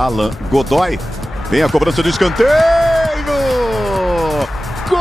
Alan Godoy. Vem a cobrança de escanteio. Gol!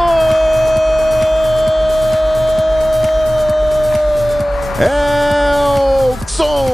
Elkson!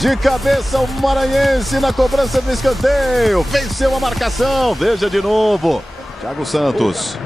De cabeça o Maranhense na cobrança do escanteio. Venceu a marcação. Veja de novo. Thiago Santos.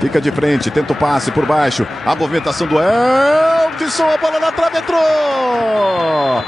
Fica de frente, tenta o passe por baixo. A movimentação do Elkson. A bola na trave entrou.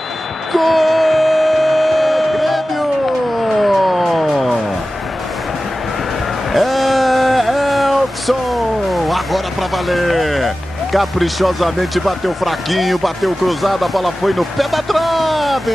Caprichosamente bateu fraquinho, bateu cruzado, a bola foi no pé da trave.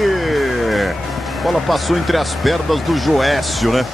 A bola passou entre as pernas do Joécio, né?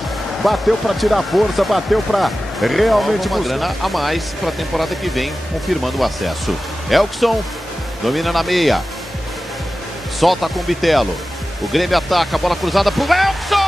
Bateu para tirar força, bateu para realmente uma buscar. grana a mais para a temporada que vem, confirmando o acesso. Elkson domina na meia. Solta com o Bitelo. O Grêmio ataca, bola cruzada pro Elkson!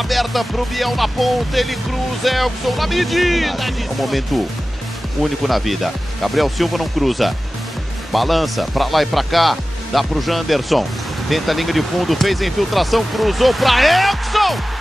Aberta pro Biel na ponta, ele cruza, Elkson na medida. É um momento único na vida. Gabriel Silva não cruza. Balança para lá e para cá. Dá para o Janderson. Tenta a linha de fundo, fez a infiltração, cruzou para Elkson.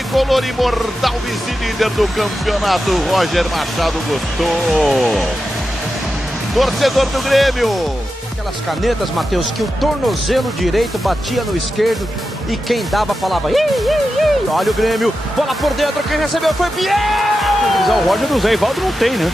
Tricolor imortal vice-líder do campeonato. Roger Machado gostou. Torcedor do Grêmio aquelas canetas, Matheus, que o tornozelo direito batia no esquerdo e quem dava falava, ih, ih, ih. olha o Grêmio, bola por dentro, quem recebeu foi Biel! O Roger do Zé Ivaldo não tem, né?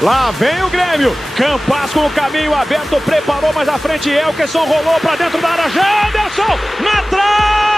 Lá vem o Grêmio, Campas com o caminho aberto, preparou mais à frente, Elkerson rolou para dentro da área, Janderson na trave!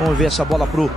Vamos ver essa bola pro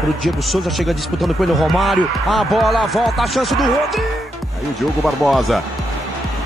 pro Diego Souza, chega disputando com ele o Romário, a bola volta, a chance do Rodrigo. Aí o Diogo Barbosa,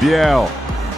Biel.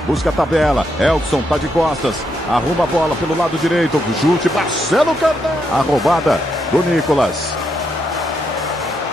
Busca a tabela. Elkson tá de costas. Arruma a bola pelo lado direito. Chute. Marcelo Carnal. A roubada do Nicolas.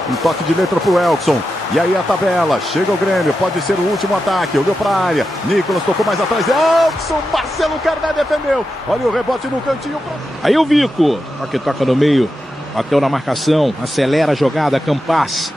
Um toque de letra pro Elkson. E aí a tabela. Chega o Grêmio. Pode ser o último ataque. Olhou pra área. Nicolas tocou mais atrás. Elkson. Marcelo Carnal defendeu. Olha o rebote no cantinho. Aí o Vico. Aqui toca no meio. Bateu na marcação. Acelera a jogada. Campas.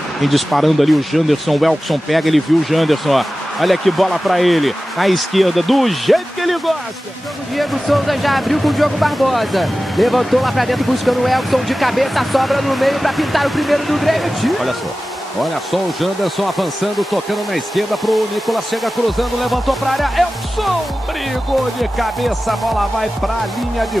Vem disparando ali o Janderson. O Elkson pega, ele viu o Janderson, ó. Olha que bola para ele. Na esquerda, do jeito que ele gosta. O Diego Souza já abriu com o Diogo Barbosa. Levantou lá para dentro buscando o Elkson de cabeça. Sobra no meio para pintar o primeiro do Grêmio. Olha só. Olha só o Janderson avançando, tocando na esquerda pro Nicolas. Chega cruzando, levantou para área. Elkson brigou de cabeça. A bola vai para a linha de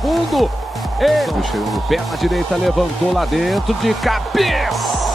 fundo. Ele chegou no pé na direita, levantou lá dentro de cabeça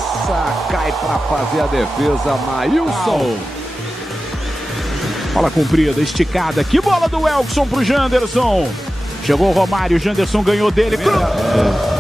cai para fazer a defesa, Maílson. Bola comprida, esticada. Que bola do Elkson pro Janderson. Chegou o Romário, o Janderson ganhou dele. É.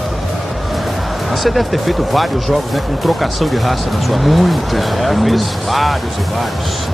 Você deve ter feito vários jogos né, com trocação de raça na sua Muitos. É, fez vários e vários.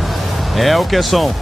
Elkerson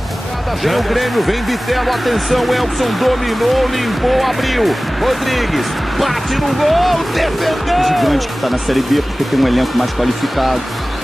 Vem o Grêmio, vem Vitelo, atenção, Elkson dominou, limpou, abriu. Rodrigues bate no gol, defendeu. O gigante que está na Série B porque tem um elenco mais qualificado.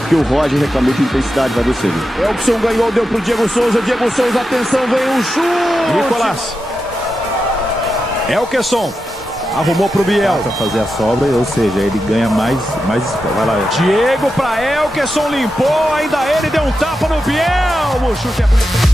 Que o Roger reclamou de intensidade, vai descer. Elkson ganhou, deu pro Diego Souza. Diego Souza, atenção, vem um chute. Nicolás. Elkerson. Arrumou pro Biel. Para fazer a sobra, ou seja, ele ganha mais. mais vai lá. Diego pra Elkerson, limpou, ainda ele deu um tapa no Biel. O chute é bonito.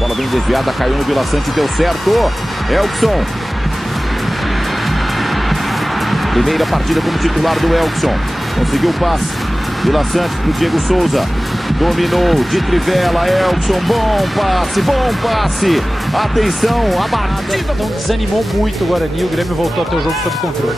bola bem desviada, caiu no Vila Sante, deu certo. Elkson. Primeira partida como titular do Elkson. Conseguiu o passe. Vila Sante pro Diego Souza. Dominou de trivela, Elkson, bom passe, bom passe. Atenção, a batida. Não desanimou muito o Guarani, o Grêmio voltou a ter o jogo sob controle.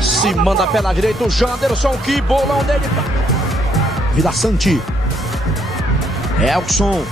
Se manda pela direita o Janderson, que bolão dele. Vila Sante. Elkson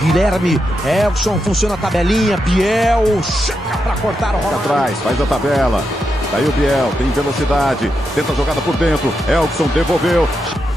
Guilherme, Elson, funciona a tabelinha, Biel, chega para cortar o rola. Atrás, faz a tabela. Daí o Biel tem velocidade. Tenta a jogada por dentro. Elkson devolveu.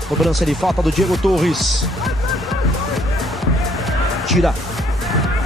Cobrança de falta do Diego Torres. Tira.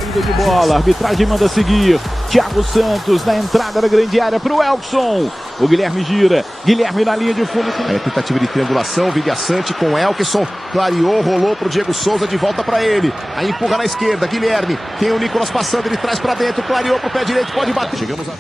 Ida de bola. Arbitragem manda seguir. Thiago Santos na entrada da grande área para o Elkson. O Guilherme gira. Guilherme na linha de fundo. É tentativa de triangulação. Vigaçante com Elkson. Clareou, rolou pro Diego Souza de volta para ele. Aí empurra na esquerda. Guilherme. Tem o Nicolas passando. Ele traz para dentro. Clareou pro pé direito. Pode bater. Chegamos a.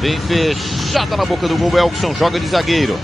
Bem fechada na boca do gol. Elkson joga de zagueiro.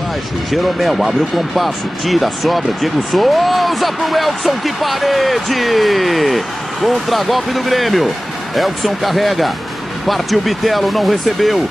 Baixo, Jeromel abre o compasso, tira, sobra, Diego Souza pro Elkson, que parede! Contra-golpe do Grêmio. Elkson carrega, partiu Bitelo, não recebeu.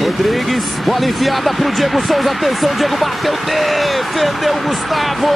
Rodrigues, bola enfiada pro Diego Souza, atenção, Diego bateu, defendeu Gustavo.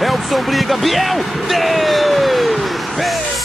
Elkson briga, Biel, defendeu.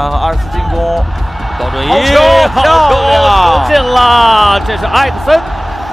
看看二次进攻，高准翼，好球，球进了！这是艾克森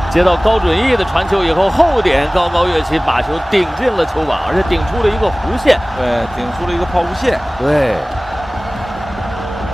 接到高准翼的传球以后，后点高高跃起，把球顶进了球网，而且顶出了一个弧线。对，顶出了一个抛物线。对。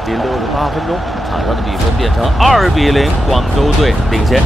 第六十八分钟，场上的比分变成二比零，广州队领先。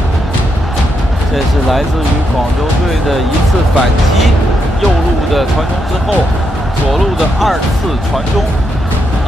这是来自于广州队的一次反击，右路的传中之后，左路的二次传中。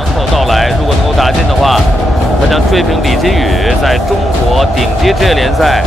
能否到来？如果能够打进的话，他将追平李金羽在中国顶级职业联赛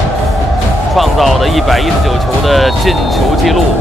创造的一百一十九球的进球纪录。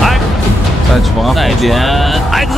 埃，在传那边，埃克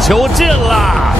森球进了。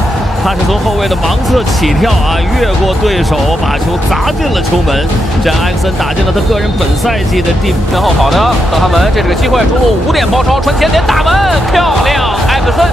他是从后卫的盲侧起跳啊，越过对手，把球砸进了球门，将埃克森打进了他个人本赛季的第。身后好的，德哈门，这是个机会，中路五点包抄，传前点打门，漂亮！埃克森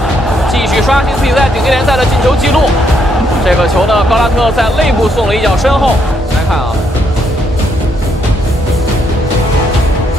继续刷新自己在顶级联赛的进球记录。这个球呢，高拉特在肋部送了一脚，身后来看啊，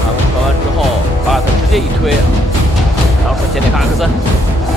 他们传完之后，高拉特直接一推，然后传前点看埃克森，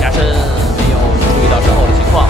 加深。比到身后的情况。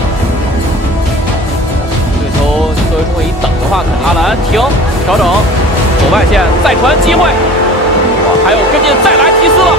这个球作为中卫一等的话，可能阿兰停调整，走外线再传机会，哇，还有跟进再来踢斯了。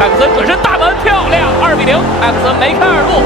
艾克森转身大门漂亮，二比零，艾克森梅开二度。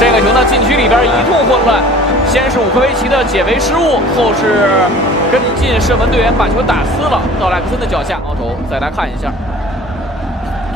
这个球呢，禁区里边一通混乱，先是武科维奇的解围失误，后是跟进射门队员把球打撕了，到了艾克森的脚下，高头再来看一下。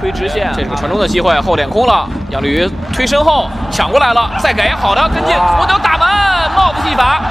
推直线，这是个传中的机会，后点空了，杨绿瑜推身后抢过来了，再给好的跟进，左脚打门，帽子戏法，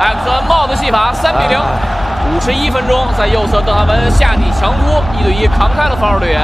艾克森帽子戏法，三比零，五十一分钟，在右侧邓涵文下底强突，一对一扛开了防守队员，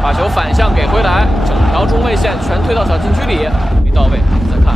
把球反向给回来，整条中卫线全推到小禁区里，没到位，再看，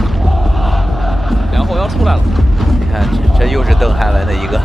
两后腰出来了，你看这这又是邓涵文的一个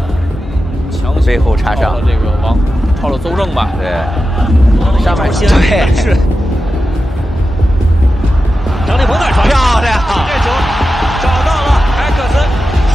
强背后插上了，这个王。靠了邹正吧？对，上半身对是。张立鹏在传，漂亮！这球找到了埃克森，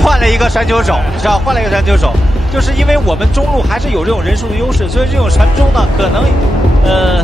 换了一个传球手，是吧？换了一个传球手，就是因为我们中路还是有这种人数的优势，所以这种传中呢，可能呃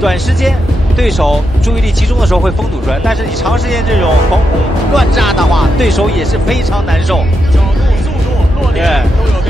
短时间对手注意力集中的时候会封堵出来，但是你长时间这种防空乱炸的话，对手也是非常难受。角度、速度、落点都有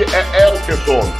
Dali é Elkerson.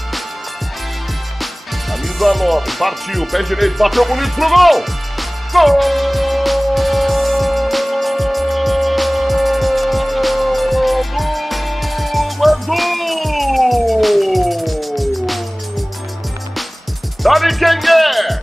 Camisa 9, partiu, pé direito, bateu bonito pro gol! Gol! Dali quem é?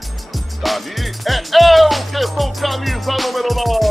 Dali é Elkerson, camisa número 9.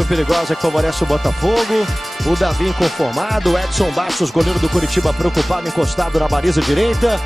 Muito perigosa que favorece o Botafogo. O Davi inconformado. Edson Bastos, goleiro do Curitiba, preocupado, encostado na baliza direita.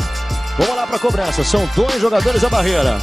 Vamos lá para a cobrança. São dois jogadores à barreira.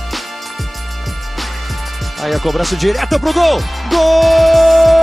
Aí a cobrança direta pro gol. Gol!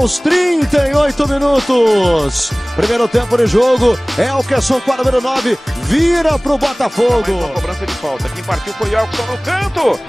Aos 38 minutos. Primeiro tempo de jogo, Elkerson com a número 9, vira pro Botafogo. Uma cobrança de falta, quem partiu foi Elkerson no canto. Gol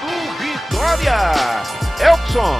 do Vitória. Elkerson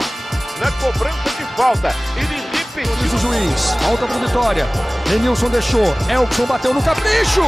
na cobrança de falta, ele repetiu. Diz o juiz, falta pro Vitória. Denilson deixou, Elkerson bateu no capricho.